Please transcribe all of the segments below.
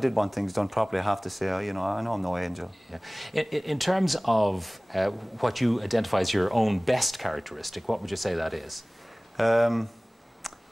did want things done properly, I have to say. You know, I know I'm no angel. Yeah. In, in terms of uh, what you identify as your own best characteristic, what would you say that is? Um,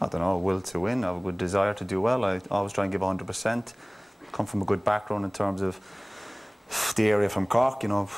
I don't know, a will to win. I have a good desire to do well. I always try and give 100%. Come from a good background in terms of the area from Cork, you know,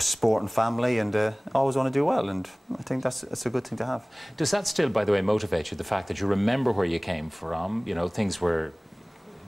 sport and family, and uh, always want to do well, and I think that's, that's a good thing to have. Does that still, by the way, motivate you, the fact that you remember where you came from, you know, things were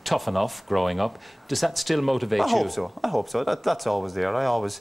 tough enough growing up. Does that still motivate I you? I hope so. I hope so. That, that's always there. I always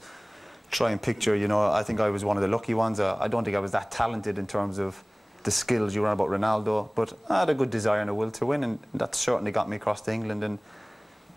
try and picture, you know, I think I was one of the lucky ones. Uh, I don't think I was that talented in terms of the skills you were about Ronaldo, but I had a good desire and a will to win, and that certainly got me across to England and,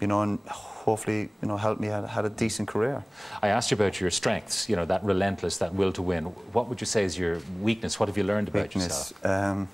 you know, and hopefully, you know, helped me had, had a decent career. I asked you about your strengths, you know, that relentless, that will to win. What would you say is your weakness? What have you learned about weakness. yourself? Um,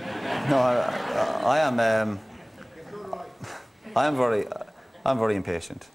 no, I, I am. Um, I am very, I'm very impatient.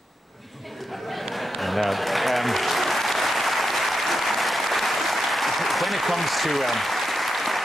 And, uh, um, when it comes to um,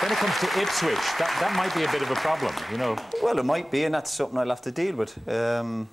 when it comes to Ipswich, that, that might be a bit of a problem, you know. Well, it might be, and that's something I'll have to deal with. Um,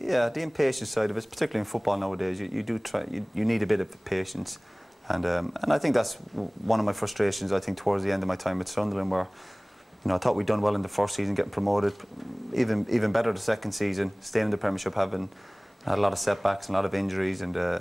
yeah, the impatient side of it, particularly in football nowadays, you, you do try, you, you, need a bit of patience, and um, and I think that's one of my frustrations. I think towards the end of my time at Sunderland, where you know, I thought we'd done well in the first season, getting promoted. Even even better the second season, staying in the Premiership, having had a lot of setbacks and a lot of injuries, and uh,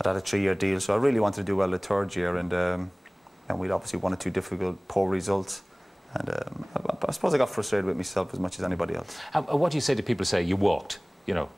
I'd had a three-year deal. So I really wanted to do well the third year, and um, and we'd obviously one or two difficult, poor results. And um, I, I, suppose I got frustrated with myself as much as anybody else. What do you say to people who say you walked? You know,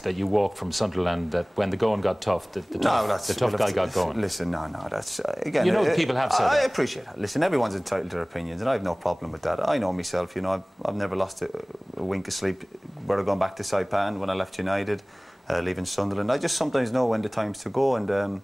that you walked from Sunderland, that when the going got tough, the, the tough, the tough guy got going? Listen, no, no, that's, uh, again... You know, uh, people have said I. I appreciate that. Listen, everyone's entitled to their opinions, and I have no problem with that. I know myself, you know, I've, I've never lost a, a, wink of sleep where I going back to Saipan when I left United, uh, leaving Sunderland. I just sometimes know when the time's to go, and um,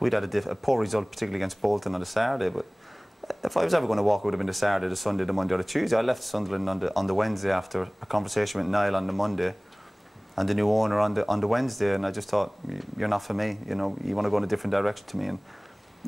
we'd had a, a, poor result, particularly against Bolton on the Saturday, but if I was ever going to walk, it would have been the Saturday, the Sunday, the Monday or the Tuesday. I left Sunderland on the, on the Wednesday after a conversation with Niall on the Monday, and the new owner on the on the Wednesday, and I just thought, you're not for me. You know, you want to go in a different direction to me. And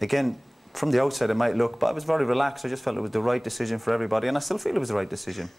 again, from the outside, it might look, but I was very relaxed. I just felt it was the right decision for everybody, and I still feel it was the right decision.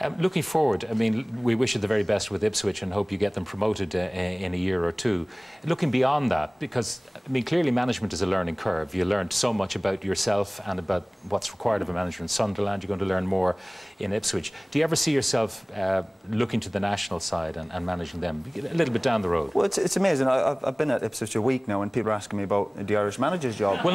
Um, looking forward, I mean, we wish you the very best with Ipswich and hope you get them promoted uh, in a year or two. Looking beyond that, because, I mean, clearly management is a learning curve. You learned so much about yourself and about what's required of a manager in Sunderland. You're going to learn more in Ipswich. Do you ever see yourself uh, looking to the national side and, and, managing them a little bit down the road? Well, it's, it's amazing. I, have been at Ipswich a week now and people are asking me about the Irish manager's job. Well,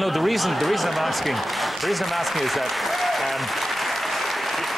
no, the reason, the reason I'm asking, the reason I'm asking is that um,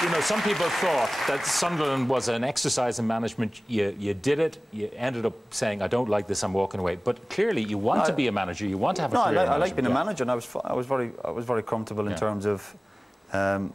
you know, some people thought that Sunderland was an exercise in management. You, you did it. You ended up saying, "I don't like this. I'm walking away." But clearly, you want no, to be a manager. You want to have a no, career. No, I, I like being yeah. a manager, and I was I was very I was very comfortable in yeah. terms of. Um,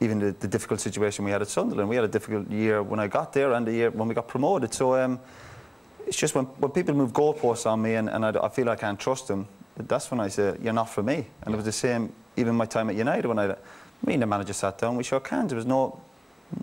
even the, the, difficult situation we had at Sunderland, we had a difficult year when I got there and the year when we got promoted. So um, it's just when, when people move goalposts on me and, and I, I, feel I can't trust them, that's when I said, you're not for me. And yeah. it was the same, even my time at United, when I me and the manager sat down, we shook hands. There was no,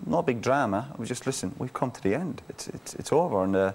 no big drama. It was just, listen, we've come to the end. It's, it's, it's over. And, uh,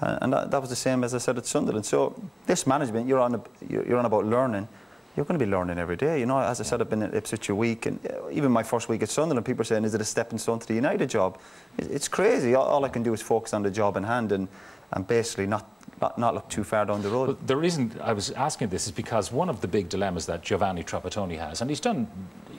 and that, that, was the same as I said at Sunderland. So this management, you're on, a, you're on about learning. You're going to be learning every day. You know, as I said, I've been at Ipswich a week, and uh, even my first week at Sunderland, people are saying, is it a stepping stone to the United job? It's crazy. All, all I can do is focus on the job in hand and, and basically not not, not look too far down the road. Well, the reason I was asking this is because one of the big dilemmas that Giovanni Trapattoni has, and he's done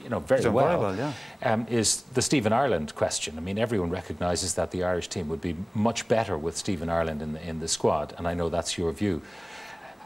you know, very well, well yeah. um, is the Stephen Ireland question. I mean, everyone recognises that the Irish team would be much better with Stephen Ireland in the, in the squad, and I know that's your view.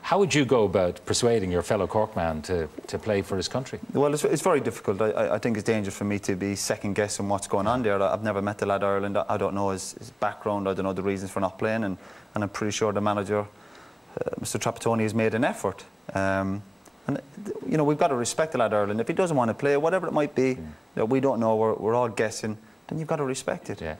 How would you go about persuading your fellow Corkman to, to play for his country? Well, it's, it's very difficult. I, I, think it's dangerous for me to be second-guessing what's going on there. I've never met the lad Ireland. I don't know his, his background. I don't know the reasons for not playing, and, and I'm pretty sure the manager, uh, Mr Trapattoni, has made an effort. Um, and, you know, we've got to respect the lad Ireland. If he doesn't want to play, whatever it might be, that we don't know, we're, we're all guessing, then you've got to respect it. Yeah.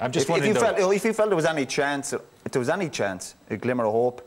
I'm just if, wondering... If you, felt, if you felt there was any chance, if there was any chance, a glimmer of hope,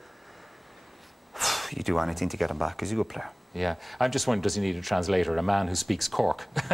you do anything to get him back. He's a good player. Yeah, I'm just wondering, does he need a translator, a man who speaks Cork?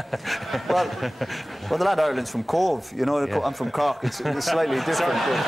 well, well, the lad Ireland's from Cobh, you know, yeah. I'm from Cork, it's, it's slightly different. but,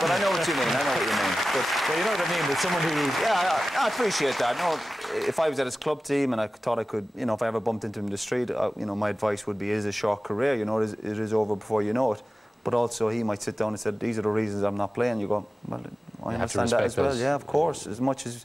but, I know what you mean, I know what you mean. But, but you know what I mean, with someone who... Yeah, I, I, appreciate that. No, if I was at his club team and I thought I could, you know, if I ever bumped into him in the street, I, you know, my advice would be, it is a short career, you know, it is, it is over before you know it. but also he might sit down and say, these are the reasons I'm not playing. You go, well, I You understand that as well. those. Yeah, of course. As much as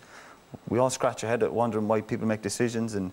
we all scratch our head at wondering why people make decisions and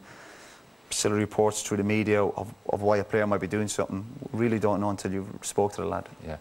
silly reports through the media of, of why a player might be doing something, we really don't know until you've spoke to the lad. Yeah.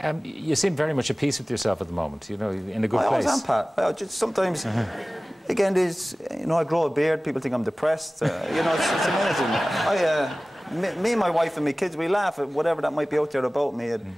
Um, you seem very much at peace with yourself at the moment, you know, in a good I place. always am, Pat. I just sometimes, again, there's, you know, I grow a beard, people think I'm depressed. Uh, you know, it's, it's amazing. I, uh, me, me, my wife and my kids, we laugh at whatever that might be out there about me. And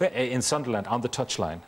uh, In Sunderland, on the touchline,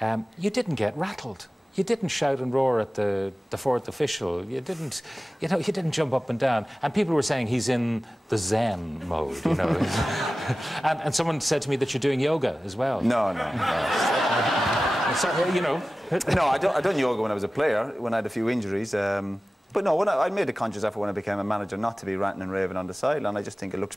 um, you didn't get rattled. You didn't shout and roar at the, the fourth official. You didn't, you know, you didn't jump up and down. And people were saying he's in the Zen mode, you know. and, and someone said to me that you're doing yoga as well. No, no. No. so, uh, you know, no, I don't, I done yoga when I was a player, when I had a few injuries. Um, but no, when I, I made a conscious effort when I became a manager not to be ranting and raving on the sideline. I just think it looks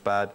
bad.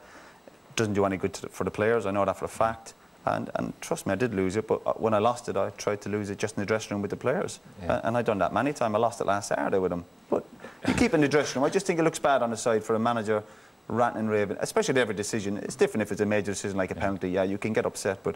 Doesn't do any good the, for the players. I know that for a fact. And, and trust me, I did lose it. But uh, when I lost it, I tried to lose it just in the dressing room with the players. Yeah. And I've done that many times. I lost it last Saturday with them. But you keep in the dressing room. I just think it looks bad on the side for a manager ranting and raving, especially at every decision. It's different if it's a major decision like a penalty. Yeah, you can get upset. But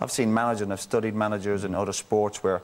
I've seen managers and I've studied managers in other sports where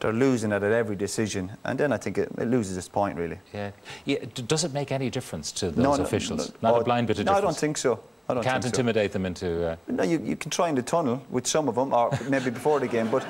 they're losing it at every decision. And then I think it, it loses its point, really. yeah. yeah. Does it make any difference to those No, no, officials? no, Not oh, a blind bit of no, difference. I don't think so. I don't Can't think so. intimidate them into. Uh, No, you, you can try in the tunnel with some of them, or maybe before the game. But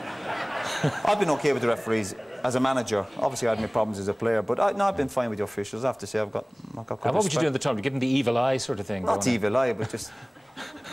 I've been okay with the referees as a manager. Obviously, I had my problems as a player, but I, no, I've been fine with the officials. I have to say, I've got, I've got what would you do in the tunnel? Give them the evil eye sort of thing? Not evil eye, but just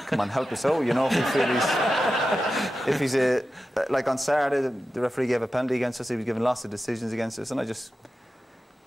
come on, help us out. You know, if we feel he's, if he's a like on Saturday, the, referee gave a penalty against us. He was giving lots of decisions against us, and I just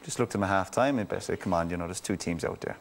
just looked at him at half time and basically, come on, you know, there's two teams out there.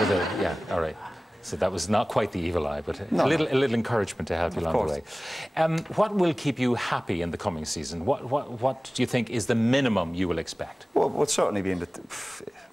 A- yeah, all right. So that was not quite the evil eye, but a, No, no. little, a little encouragement to help you Of along the way. Um, what will keep you happy in the coming season? What, what, what do you think is the minimum you will expect? Well, we'll certainly be in the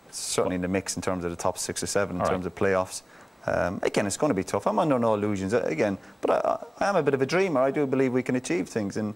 certainly in the mix in terms of the top six or seven in All right. terms of playoffs. Um, again, it's going to be tough. I'm under no illusions. Uh, Again, but I, I am a bit of a dreamer. I do believe we can achieve things, and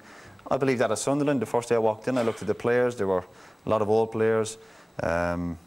I believe that at Sunderland. The first day I walked in, I looked at the players. There were a lot of old players. Um,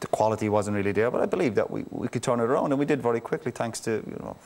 the quality wasn't really there, but I believe that we, we could turn it around, and we did very quickly, thanks to you know,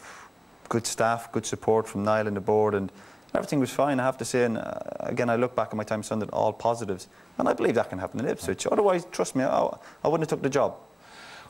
good staff, good support from Niall and the board, and everything was fine. I have to say, and uh, again, I look back at my time Sunderland, all positives, and I believe that can happen in Ipswich. Otherwise, trust me, I, I wouldn't have took the job.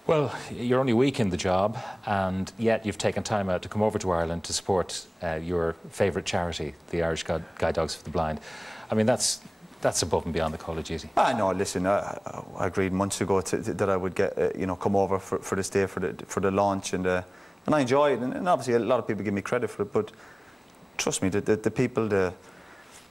Well, you're only week in the job, and yet you've taken time out to come over to Ireland to support uh, your favourite charity, the Irish Guide Dogs for the Blind. I mean, that's, that's above and beyond the call of duty. Ah, no, listen, I, I agreed months ago to, that I would get, uh, you know, come over for, for this day for the, for the launch, and, uh, and I enjoy it. And, and obviously, a lot of people give me credit for it, but trust me, the, the, the people, the,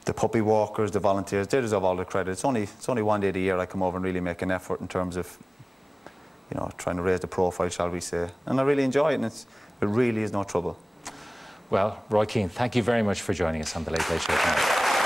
the puppy walkers, the volunteers, they deserve all the credit. It's only, it's only one day a year I come over and really make an effort in terms of, you know, trying to raise the profile, shall we say. And I really enjoy it, and it's, it really is no trouble. Well, Roy Keane, thank you very much for joining us on the Late Late Show tonight.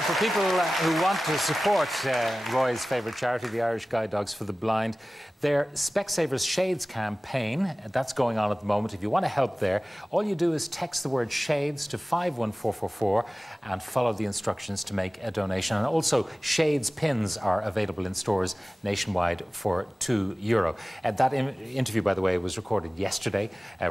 And for people who want to support uh, Roy's favourite charity, the Irish Guide Dogs for the Blind, their Specsavers Shades campaign, that's going on at the moment. If you want to help there, all you do is text the word Shades to 51444 and follow the instructions to make a donation. And also, Shades pins are available in stores nationwide for two euro. Uh, that in- interview, by the way, was recorded yesterday. Uh,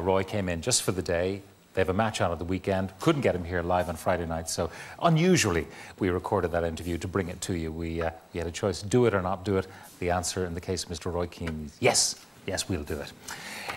Roy came in just for the day. They have a match on at the weekend. Couldn't get him here live on Friday night, so unusually we recorded that interview to bring it to you. We, uh, we had a choice: do it or not do it. The answer in the case of Mr. Roy Keane is yes, yes, we'll do it.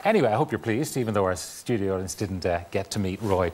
Anyway, I hope you're pleased, even though our studio audience didn't uh, get to meet Roy